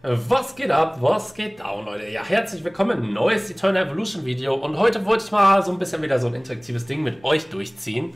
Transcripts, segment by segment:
Was geht ab? Was geht down, Leute? Ja, herzlich willkommen. Neues Eternal Evolution Video. Und heute wollte ich mal so ein bisschen wieder so ein interaktives Ding mit euch durchziehen.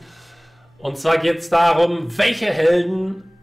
Und zwar geht es darum, welche Helden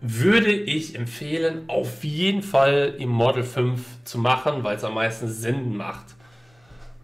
würde ich empfehlen, auf jeden Fall im Model 5 zu machen, weil es am meisten Sinn macht.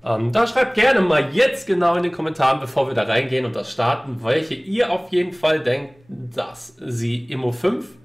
Ähm, da schreibt gerne mal jetzt genau in den Kommentaren, bevor wir da reingehen und das starten, welche ihr auf jeden Fall denkt, dass sie Immo 5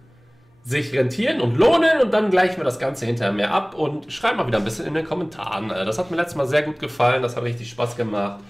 sich rentieren und lohnen und dann gleichen wir das Ganze hinterher mehr ab und schreibt mal wieder ein bisschen in den Kommentaren. Äh, das hat mir letztes Mal sehr gut gefallen, das hat richtig Spaß gemacht.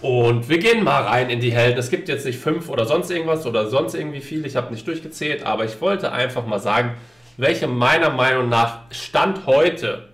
Und wir gehen mal rein in die Helden. Es gibt jetzt nicht fünf oder sonst irgendwas oder sonst irgendwie viel, ich habe nicht durchgezählt, aber ich wollte einfach mal sagen, welche meiner Meinung nach Stand heute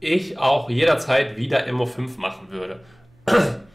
ich auch jederzeit wieder MO5 machen würde.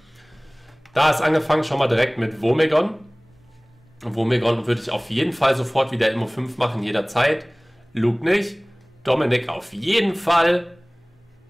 Da ist angefangen schon mal direkt mit Womegon. Womegon würde ich auf jeden Fall sofort wieder Immo 5 machen, jederzeit. Luke nicht. Dominik auf jeden Fall.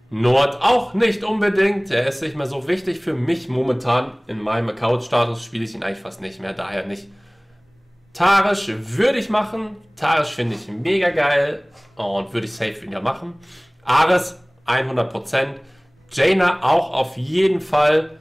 Nord auch nicht unbedingt. Er ist nicht mehr so wichtig für mich momentan. In meinem Account-Status spiele ich ihn eigentlich fast nicht mehr, daher nicht. Tarisch würde ich machen. Tarisch finde ich mega geil und würde ich safe wieder machen. Ares 100%. Jaina auch auf jeden Fall.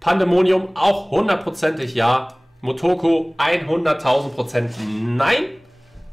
Pandemonium auch hundertprozentig ja. Motoko 100.000 Prozent nein.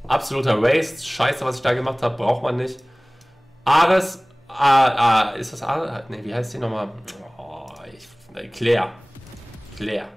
Absoluter Waste. Scheiße, was ich da gemacht habe, braucht man nicht. Ares, ah, ah, ist das Ares? Ne, wie heißt die nochmal? Oh, ich, Claire. Claire.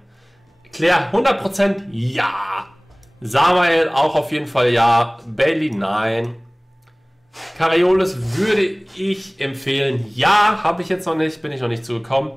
Claire 100% ja. Samael auch auf jeden Fall ja. Bailey nein. Cariolis würde ich empfehlen. Ja, habe ich jetzt noch nicht, bin ich noch nicht zugekommen.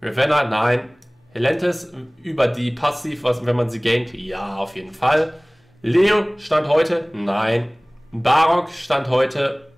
Ravenna, nein. Helentis über die Passiv, was, wenn man sie gaint, ja, auf jeden Fall. Leo stand heute, nein. Barok stand heute,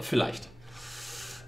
vielleicht.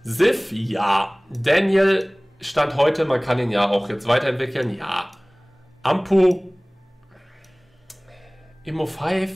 Sif, ja. Daniel stand heute, man kann ihn ja auch jetzt weiterentwickeln, ja. Ampu, Immo 5,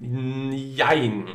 jein.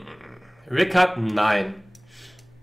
Rickard, nein.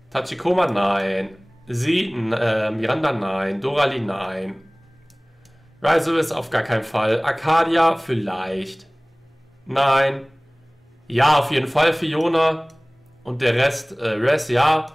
Tachikoma, nein. Sie, äh, Miranda, nein. Dorali, nein. Ist auf gar keinen Fall. Arcadia, vielleicht. Nein. Ja, auf jeden Fall Fiona. Und der Rest, äh, Res, ja.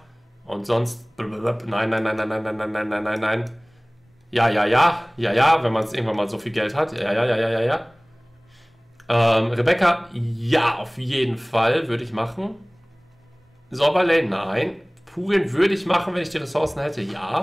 Und sonst, nein, nein, nein, nein, nein, nein, nein, nein, nein, nein, nein. Ja, ja, ja, ja, ja, wenn man es irgendwann mal so viel Geld hat. Ja, ja, ja, ja, ja, ja. Ähm, Rebecca, ja, auf jeden Fall würde ich machen. Sorbalay, nein. Purin würde ich machen, wenn ich die Ressourcen hätte, ja.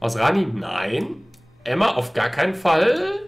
Aus Rani, nein. Emma, auf gar keinen Fall.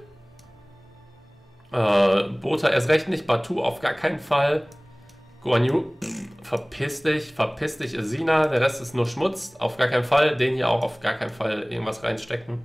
Äh, Bota erst recht nicht. Batu, auf gar keinen Fall. Guan Yu, verpiss dich, verpiss dich. Sina, der Rest ist nur Schmutz. Auf gar keinen Fall. Den hier auch auf gar keinen Fall irgendwas reinstecken.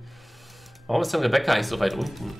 Warum ist denn Rebecca eigentlich so weit unten?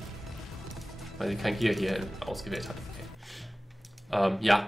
Weil sie kein Gear hier ausgewählt hat. Okay. Ähm, ja.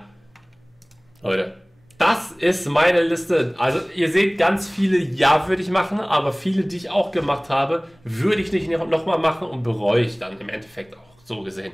Leute, das ist meine Liste. Also ihr seht, ganz viele Ja würde ich machen, aber viele, die ich auch gemacht habe, würde ich nicht nochmal machen und bereue ich dann im Endeffekt auch so gesehen.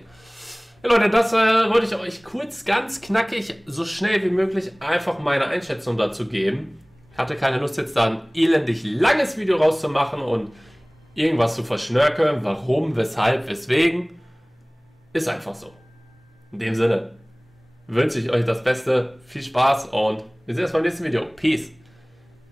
Ja, Leute, das äh, wollte ich euch kurz, ganz knackig, so schnell wie möglich einfach meine Einschätzung dazu geben. Ich hatte keine Lust jetzt da ein elendig langes Video rauszumachen und irgendwas zu verschnörkeln. Warum, weshalb, weswegen. Ist einfach so. In dem Sinne, wünsche ich euch das Beste, viel Spaß und wir sehen uns beim nächsten Video. Peace.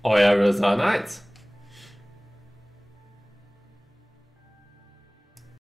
Euer Rosan 1.